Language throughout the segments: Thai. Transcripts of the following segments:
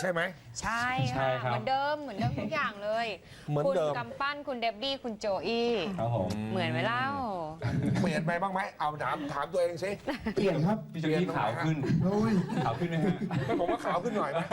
ใช่ไหม ใช่ใช่ค่ะครับเหมือนเดิมเหมือนเดิมทุกอย่างเลยเหมือนคุณเดิม กำปั้นคุณเดบบี้คุณโจอี้ครับผมเหมือนไหมเล่า เปลี่ยนไปบ้างไหมเอาถามถามตัวเองสิ เปลี่ยนครับพี่โจอี้ขาวขึ้นโอ้ยขาวขึ้นนะฮะไม่ผมว่าขาวขึ้นหน่อยนะ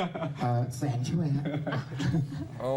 อ่าแสงช่วยฮะโอ้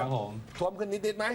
ครับผมท่วมขึ้นนิดๆไหม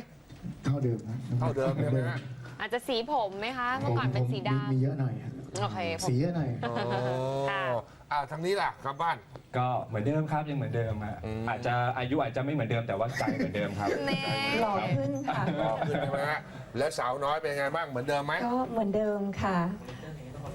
เท่าเดิมนะเท่าเดิมใช่ไหมฮะ อาจจะสีผมไหมคะ เมื่อก่อนเป็นสีผมมีมีดำเยอะหน่อยฮะโอเคผม สีเยอะหน่อย โอ้ค่ะ อ่าทางนี้ล่ะครับบ้าน ก็เหมือนเดิมครับยังเหมือนเดิมฮะอืม อาจจะอายุอาจจะไม่เหมือนเดิมแต่ว่าใจเหมือนเดิมครับเน่หล่อขึ้นค่ะ รอขึ้นใช่ไหมฮะแล้วสาวน้อยเป็นไงบ้างเหมือนเดิมไหมก็เหมือนเดิมค่ะ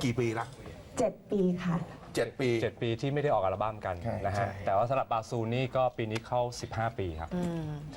กี่ปีละ 7 ปีค่ะ เจ็ดปีเจ็ดปีที่ไม่ได้ออกอัลบั้มกันใช่นะใช่ฮะแต่ว่าสำหรับบาซูนี่ก็ปีนี้เข้า 15 ปีครับ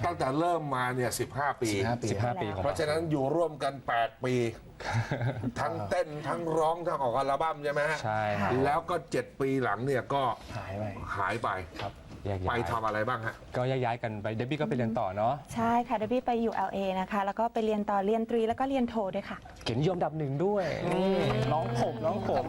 ตั้งแต่เริ่มมาเนี่ย15 ปีสี่ห้าปี15 ปีของเพราะฉะนั้นอยู่ร่วมกัน 8 ปี ทั้งเต้นทั้งร้องทั้งออกอัลบั้มใช่ไหมฮะใช่ครับแล้วก็ 7 ปีหลังเนี่ยก็หายไป หายไปครับ แยกไปย้ายทำอะไรบ้างฮะ ก็แยกย้ายกันไปเดบบี้ก็ไปเรียนต่อเนาะใช่ค่ะเดบี้ไปอยู่ LA นะคะ แล้วก็ไปเรียนต่อเรียนตรีแล้วก็เรียนโทด้วยค่ะเกียรตินิยมอันดับหนึ่งด้วยน้องผมน้องผม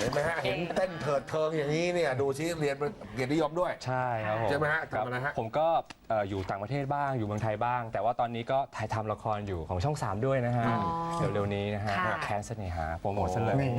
เห็นไหมฮะเห็นเต้นเถิดเทิงอย่างนี้เนี่ยดูซิเรียนเกียรตินิยมด้วย ใช่ครับผมใช่ไหมฮะครับทำอะไรฮะ ผมก็เอ่ออยู่ต่างประเทศบ้างอยู่เมืองไทยบ้าง แต่ว่าตอนนี้ก็ถ่ายทำละครอยู่ของช่อง 3 ด้วยนะฮะ อ๋อเร็วๆนี้นะฮะค่ะ แคนเสน่หาโปรโมทซะเลยนี่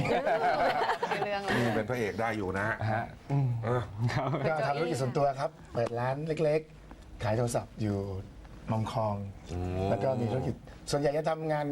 เรื่องเลนี่ยเป็นพระเอกได้อยู่นะฮะฮะอืมเออก็ทำธุรกิจส่วนตัวครับ เปิดร้านเล็กๆ ขายโทรศัพท์อยู่มองคลอง แล้วก็มีธุรกิจ ส่วนใหญ่จะทำงาน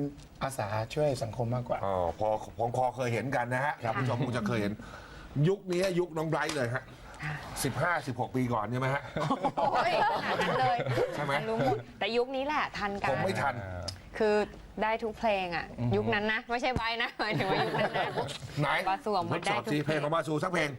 อาสาช่วยสังคมมากกว่า อ๋อพอผมพอเคยเห็นกันนะฮะท่านผู้ชมคงจะเคยเห็น ยุคนี้ยุคน้องไบรท์เลยฮะสิบห้าสิบหกปีก่อนใช่ไหมฮะ โอ้ยขนาดนั้นเลยใช่ไหม รู้หมดแต่ยุคนี้แหละทันกัผน มไม่ทัน คือได้ทุกเพลงอะ ยุคนั้นนะ ไม่ใช่ใบนะหมายถึงว่ายุคนั้นนะ ไหนบาซูออกมาทดสอบได้ทุกซีเพลงของบาซูสักเพลง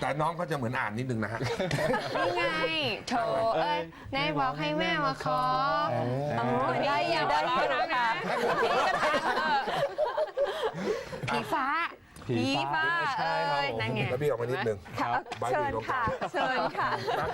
แต่น้องเขาจะเหมือนอ่านนิดนึงนะฮะ นี่ไงโถเอ้ยแน่บอกให้แม่มาขอโอ้ยได้อย่าได้ร้องนะพี่ก็ทันเถอะผีฟ้าผีฟ้าเอ้ยนั่นไงแล้วพี่ออกมานิดนึงครับใบเชิญค่ะเชิญค่ะแป๊บ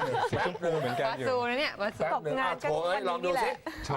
นึงเหมือนกันบาอยู่ ซูนะเนี่ยบาซู แป๊บหนึงงาอะนโชว์เอ้ยกันลองดูวันนี้สิแหละ โถ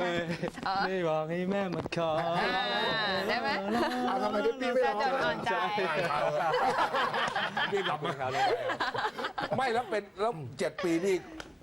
เอ้ยไม่บอกให้แม่มาขออ่าได้ไหมเอาทำไมพี่พี่ไม่ร้องจะโดนใจรีบหลับมาไม่แล้วเป็นแล้วเจ็ดปีนี่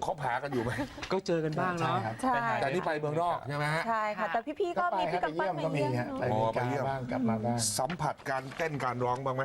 เขาแผลกันอยู่ไหมก็เจอกันบ้างเนาะใช่แต่นี่ไปเมืองนอกใช่ไหมฮะใช่ค่ะ แต่พี่ๆก็ก็ไปมีครัพี่บไปกำปั้เยี่นยมมาก็มีเยี่ยมฮะไปอ๋ออเมริไปเยี่กายมบ้างกลับมาบ้างสัมผัสการเต้นการร้องบ้างไหม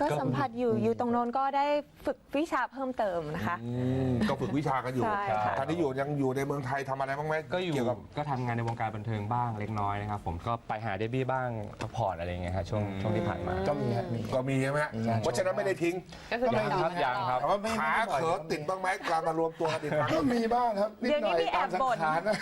ก็สัมผัสอยู่อยู่ตรงโน้นก็ได้ฝึกวิชาเพิ่มเติมนะคะ อืมก็ฝึกวิชากันอยู่ใช่ค่ะ ท่านที่อยู่ยังอยู่ในเมืองไทยทำอะไรบ้างไหมก็อยู่เกี่ยวกับ ก็ทำงานในวงการบันเทิงบ้างเล็กน้อยนะครับผมก็ไปหาเดบบี้บ้างพักผ่อนอะไรอย่างเงี้ยฮะช่วงช่วงที่ผ่านมาก็มีฮะมี ก็มีใช่ไหมฮะใช่เพราะฉะนั้นไม่ได้ทิ้งก็คือก็ไม่ติดต่อยังครับ แต่ว่าไม่ขาไม่บ่อยเขิติดบ้างไหมการมารวมตัวกันอีกครั้งก็มีบ้างครับนิดเดี๋ยวหนี้น่อยมีแอตามบสังบ่น ขารนะ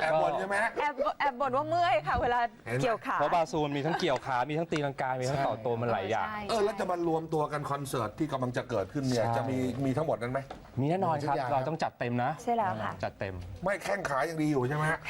แอบบ่นใช่ไหมฮะ แอบแอบบ่นว่าเมื่อยค่ะ เวลาเห็นไหม เกี่ยวขา เพราะบาซูมันมีทั้งเกี่ยวขา มีทั้งตีลังกา มีทั้งต่อตัวมันหลายอย่างใช่เออแล้วจะมารวมตัวกันคอนเสิร์ตที่กำลังจะเกิดขึ้นเนี่ยใช่ จะมีมีทั้งหมดนั้นไหม มีแน่นอนครับทุกอย่างเราต้องจัดเต็มนะใช่แล้วค่ะ จัดเต็มไม่แข้งขายังดีอยู่ใช่ไหมฮะ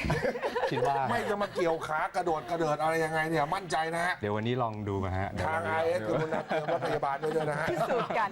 คิดว่า ไม่จะมาเกี่ยวขากระโดดกระเดิดอะไรยังไงเนี่ยมั่นใจนะฮะ เดี๋ยววันนี้ลองดูมาฮะเดี๋ยวทางวันไอนี้เอสลคือองคุดูณนักเติมรถพยาบาลด้วยนะฮะ พิสูจน์กัน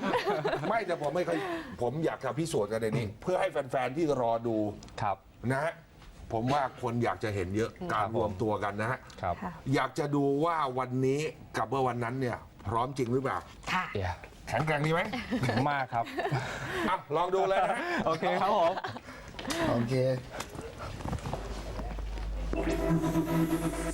ไม่แต่ผมไม่เคยผมอยากจะพิสูจน์กันในนี้ เพื่อให้แฟน ๆ ที่รอดูครับ นะฮะ ผมว่าคนอยากจะเห็นเยอะการรวมตัวกันนะฮะ ครับ ค่ะ อยากจะดูว่าวันนี้กับเมื่อวันนั้นเนี่ย พร้อมจริงหรือเปล่า ค่ะเดี๋ยวแข็งแกร่งดีไหมมากครับ อะลองดูเลยนะฮะ โอเคครับผม โอเค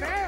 พี่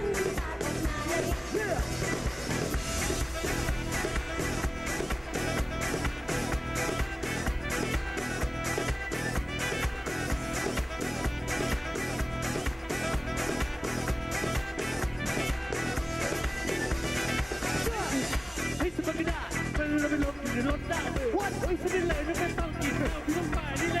privilégio, pessoal que não, não pare. Né?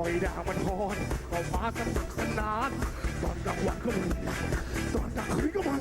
อยด่ามันฮอนก็มาสนุกสนานตอนกลางวันก็มึนตอนกลางคืนก็มัน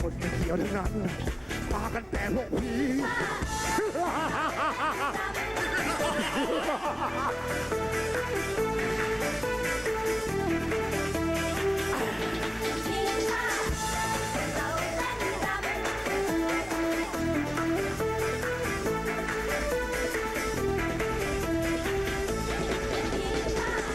คนเกี่ยวทั้งนั้นมากันแต่พวกผี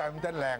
ใจมันเต้นแรง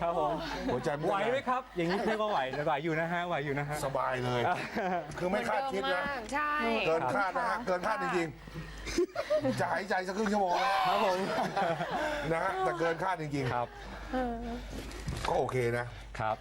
ครับผมหัวใจมันไหวเต้นไหมแรงครับ อย่างนี้เรียกว่าไหวไหวอยู่นะฮะไหวอยู่นะฮะ สบายเลย คือไม่คาดคิดนะ ใช่เกินคาดนะฮะ เกินคาดจริงๆ จะหายใจสักครึ่งชั่วโมงนะครับผม นะฮะ แต่เกินคาดจริงๆ ครับ ก็โอเคนะ ครับ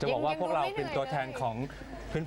จะบอกว่าพวกเราเป็นตัวแทนของ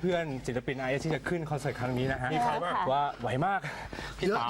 เพื่อนๆศิลปินไอเอที่จะขึ้นคอนเสิร์ตครั้งนี้นะฮะมีใครบ้าง ว่าไหวมากพี่เต๋า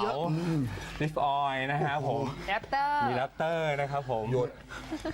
ลิฟออยนะฮะผมแรปเตอร์มีแรปเตอร์นะครับผมหยุด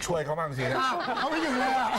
ช่วยเขาบ้างสินะเขาไม่อยู่เลยอะ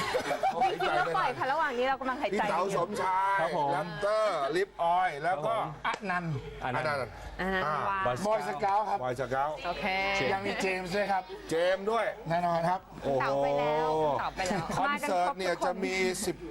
เขาหายจริใจงๆเราไม่ปล่ได้อยค่ะระหว่างนี้เรากำลังหายพี่ใจเต๋าอสยู่มชายครับผมแรปเตอร์ลิปออยล์แล้วก็อะนันต์อันอันนั้นั้นนอันนั้นอ่าว่าบอยสเกลครับบอยสเกลโอเคยังมีเจมส์ด้วยครับ เจมส์ด้วยแน่นอนครับโอ้โหเต่าไปแล้วเต่าไปแล้วคอนเสิร์ตเนี่ยจะมี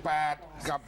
18 กับ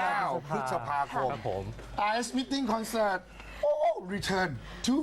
19 พฤษภาคม ครับผม RS Meeting Concert โอ้ Return to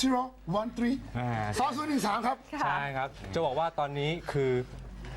zero one three อ่าสองศูนย์หนึ่งสามครับ ใช่ครับ จะบอกว่าตอนนี้คือ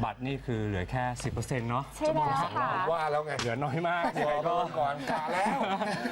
บัตรนี่คือเหลือแค่ 10%เนาะ ใช่แล้วค่ะ ว่าแล้วไงเหลือน้อยมากขอยังไงก็ก่อนกาแล้ว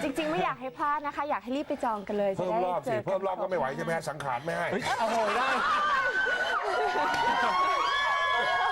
จริงๆ ไม่อยากให้พลาดนะคะ อยากให้รีบไปจองกันเลยจะเพิ่มได้รอบเจสิอกันเพิ่มรอบก็ไม่ไหวใช่ไหมฮะสังขารไม่ให้ โอ้โหได้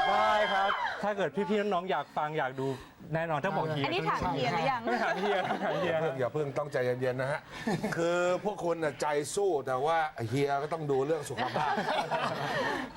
ได้ครับ ถ้าเกิดพี่ๆน้องๆอยากฟังอยากดูแน่นอนถ้าบอกเฮียอันนี้ถามเฮียหรือยังไม่ถามเฮียถามเฮียเพิ่งอย่าเพิ่งต้องใจเย็นๆนะฮะ คือพวกคุณน่ะใจสู้แต่ว่าเฮียก็ต้องดูเรื่องสุขภาพ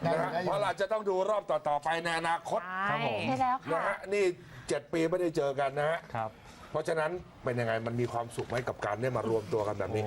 ได้นะฮะได้อยู่เพราะเราจะต้องดูรอบต่อๆไปในอนาคตครับผม ใช่แล้วนะค่ะ ฮะนี่เจ็ดปีไม่ได้เจอกันนะฮะครับ เพราะฉะนั้นเป็นยังไงมันมีความสุขไหมกับการได้มารวมตัวกันแบบโอ้นี้ ย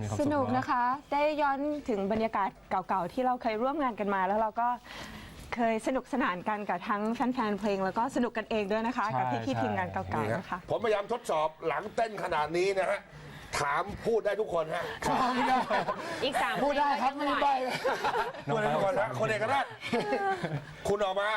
มีความสสุขนุกมาก นะคะ ได้ย้อนถึงบรรยากาศเก่าๆ ที่เราเคยร่วมงานกันมา แล้วเราก็ เคยสนุกสนานกันกับทั้งแฟนๆเพลง แล้วก็สนุกกันเองด้วยนะคะ กับพี่ๆทีมงานเก่านี่ๆฮะนะคะ ผมพยายามทดสอบหลังเต้นขนาดนี้นะฮะ ถามพูดได้ทุกคนฮะอีกสามพูดได้ครับไม่ได้ใบพูดได้ทุกคนนะคนเอกราชคุณออกมา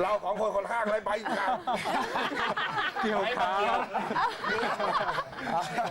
เราของคนคนห้างไรไปอีกครับเกี่ยวขา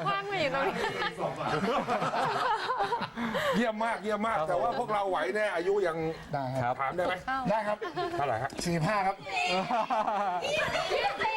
ว่างมาอยู่ตรงนี้เยี่ยมมากเยี่ยมมาก แต่ว่าพวกเราไหวแน่อายุยังได้ครับถามได้ไหมได้ครับเท่าไหร่ฮะสี่ห้าครับ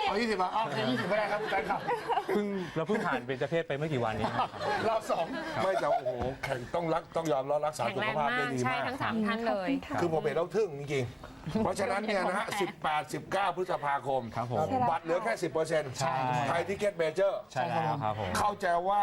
เอายี่สิบบาทเอาแค่ยี่สิบก็ได้ครับแฟนคลับเพิ่งเราเพิ่งผ่านเบญจเพศไปไม่กี่วันนี้นะครับรอบสองไม่แต่โอ้โหแข่งต้องรักต้องยอมรับรักษาแข็งสุแรขงภาพมาได้กดีใช่มาก ทั้งสามท่านเลย คือผมเห็นเราทึ่งจริงๆ เพราะฉะนั้นเนี่ยนะฮะ 18 19 พฤษภาคมครับผมบัตรเหลือแค่ 10%ใช่ ไทยทิเก็ตเมเจอร์ ใช่แล้วครับผม เข้าใจว่า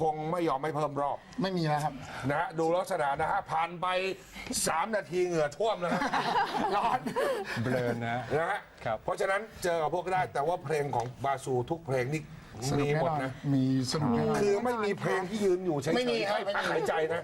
คงไม่ยอมไม่เพิ่มรอบ ไม่มีแล้วครับ นะฮะ ดูลักษณะนะฮะ ผ่านไป 3 นาทีเหงื่อท่วมนะฮะ ร้อน เบลอนะ นะฮะ ครับ เพราะฉะนั้นเจอกับพวกได้แต่ว่าเพลงของบาซูทุกเพลงนี่ สนุกมีแน่หมดนอนนะ มีสนุกแน่นอนคือไม่มีเพลงที่ยืนอยู่เฉยๆไม่มีครับให้พักหายใจนะ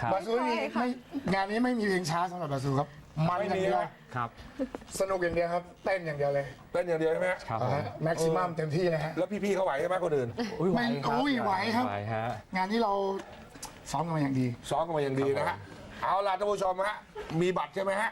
ครับบาซูไม่มีไม่งานนี้ไม่มีเพลงช้าสำหรับบาซูครับ มันไม่อย่างมีเดียวนะ ครับสนุกอย่างเดียวครับเต้นอย่างเดียวเลยเต้นอย่างเดียวใช่ไหมฮะครับผมแม็กซิมัมเต็มที่เลยฮะ แล้วพี่ๆเขาไหวใช่ไหมคนอื่น อุ้ยไหวไม่ครับอุ้ยไหวครับ ไหวฮะ งานนี้เราซ้อมกันมาอย่างดี ซ้อมกันมาอย่างดีนะฮะ เอาล่ะท่านผู้ชมฮะมีบัตรใช่ไหมฮะ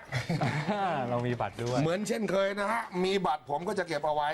เรามีบัตรด้วย เหมือนเช่นเคยนะฮะ มีบัตรผมก็จะเก็บเอาไว้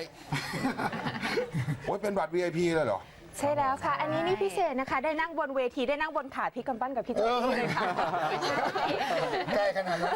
โอ้ยเป็นบัตร VIP เลยเหรอ ใช่แล้วค่ะ อันนี้นี่พิเศษนะคะ ได้นั่งบนเวทีได้นั่งบนขาพี่กำปั้นกับพี่โจ๊กกี้เลยค่ะใกล้ขนาดนั้น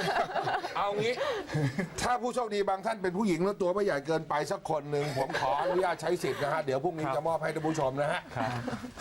เอางี้ ถ้าผู้โชคดีบางท่านเป็นผู้หญิงแล้วตัวไม่ใหญ่เกินไปสักคนหนึ่งผมขออนุญาตใช้สิทธิ์นะฮะ เดี๋ยวพรุ่งนี้จะมอบให้ท่านผู้ชมนะฮะครับ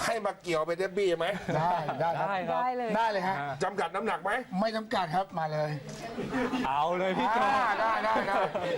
ให้มาเกี่ยวไปเดบบี้ไหมได้ได้ครับ ได้ครับ ได้เลยได้เลยฮะ จำกัดน้ำหนักไหม ไม่จำกัดครับมาเลย เอาเลยพี่โจอ่าได้ได้ได้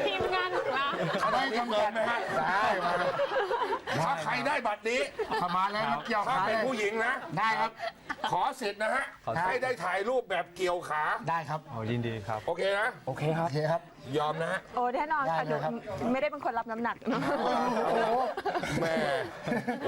ทีมงานของเราไม่จำกัดไหมฮะได้มาเลยถ้าใครได้บัตรนี้ประมาณแล้วเกี่ยวถ้าขาเป็นเลยผู้หญิงนะ ได้ครับ ขอสิทธิ์นะฮะ ขอสิทธิ์ ให้ได้ถ่ายรูปแบบเกี่ยวขา ได้ครับโอ้ยินดีครับ โอเคนะ โอเคครัโอบเคครับ ยอมนะฮะโอ้แน่นอนค่ะได้เลยครับหนูไม่ได้เป็นคนรับน้ำหนักเนอะโอ้โหแม่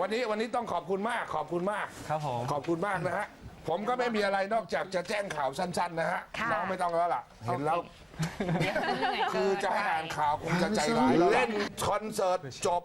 วันนี้วันนี้ต้องขอบคุณมาก ขอบคุณมาก ครับผม ขอบคุณมากนะฮะ ผมก็ไม่มีอะไรนอกจากจะแจ้งข่าวสั้น ๆ นะฮะ ค่ะ น้องไม่ต้องแล้วล่ะ เห็นแล้ว คือจะให้อ่านข่าวคงจะใจร้ายเล่นคอนเสิร์ตจบ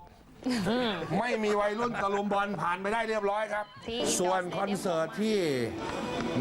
ไม่มีวัยรุ่นตะลุมบอลผ่านไปได้เรียบร้อยครับ ที่ส่วนคอนเสิร์ตที่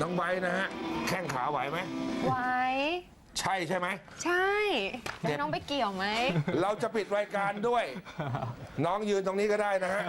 น้องไบร์ทนะฮะ แข้งขาไหวไหมไว้ ใช่ใช่ไหม ใช่แล้วน้องไปเกี่ยวไหม เราจะปิดรายการด้วย น้องยืนตรงนี้ก็ได้นะฮะ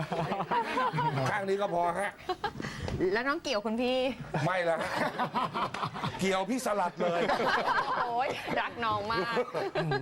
ข้างนี้ก็พอฮะ แล้วน้องเกี่ยวคุณพี่ ไม่ละฮะ เกี่ยวพี่สลัดเลย โอ้ยรักน้องมาก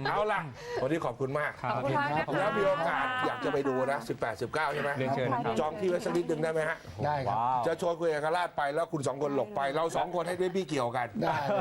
เอาล่ะ วันนี้ขอบคุณมากครับขอบคุณมากนะคะแล้วมีโอกาสอยากจะไปดูนะ 18 19 ใช่ไหมเรียนเชิญครับ จองที่ไว้สักนิดหนึ่งได้ไหมฮะ ได้ครับว้าวจะชวนคุณเอกราชไปแล้วคุณสองคนหลบไป เราสองคนให้ได้พี่เกี่ยวกันได้เล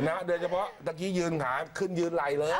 ยนะโดยเฉพาะตะกี้ยืนขาขึ้นยืนไหลเลย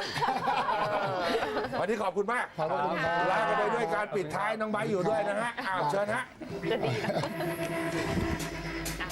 วันนี้ขอบคุณมากขอบคุณครับ ลากันไปด้วยการปิดท้ายน้องไบอยู่ด้วยนะฮะอ้าวเชิญฮะ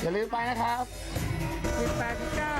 อย่าลืมไปนะครับ สิบแปดสิเก้า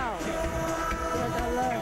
เจอกันเลย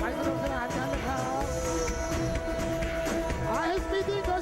ไปสนุกสนานกันนะครับ I have been in the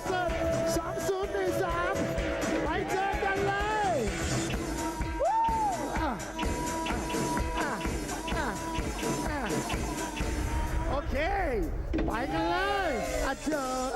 Hey, Michael Lyons, I don't.